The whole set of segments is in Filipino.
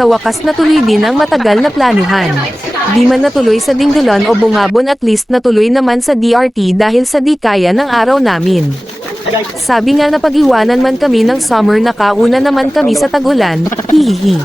Sa wakas natuloy din ang matagal na planuhan. Di man natuloy sa Dingdulan o Bungabon at least natuloy naman sa DRT dahil sa di kaya ng araw namin. Sabi nga na pag-iwanan man kami ng summer nakauna naman kami sa tagulan, hihihi.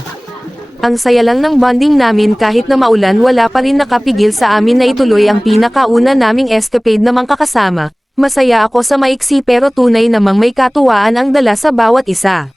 Ang saya lang ng bonding namin kahit na maulan wala pa rin nakapigil sa amin na ituloy ang pinakauna naming escapade na kakasama. Masaya ako sa maiksi pero tunay namang may katuwaan ang dala sa bawat isa.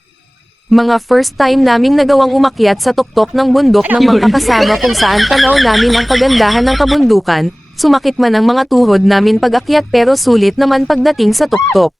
Mga first time naming nagawang umakyat sa tuktok ng bundok ng mga kasama kung saan tanaw namin ang kagandahan ng kabundukan, sumakit man ang mga tuhod namin pag-akyat pero sulit naman pagdating sa tuktok.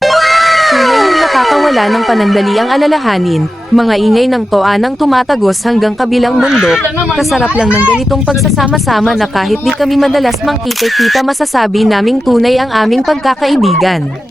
Yung nakakawala ng panandali ang alalahanin, mga ingay ng toa ng tumatagos hanggang kabilang bundok, kasarap lang ng ganitong pagsasama-sama na kahit di kami madalas mangkita-kita masasabi naming tunay ang aming pagkakaibigan.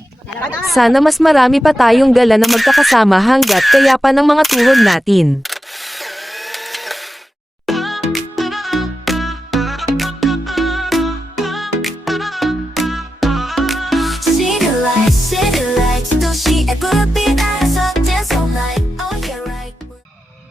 Sana mas marami pa tayong gala na magkakasama hanggat kaya pa ng mga tuhod natin.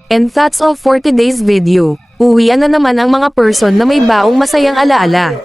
And that's all for today's video. Uwian na naman ang mga person na may baong masayang alaala.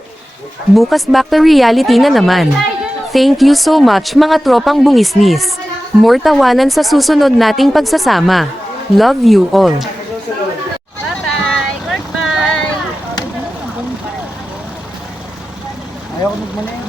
Bukas back to reality na naman. Thank you so much mga tropang bungisnis. More tawanan sa susunod nating pagsasama. Love you all. Bye-bye. Goodbye. Ayaw ko magmanin.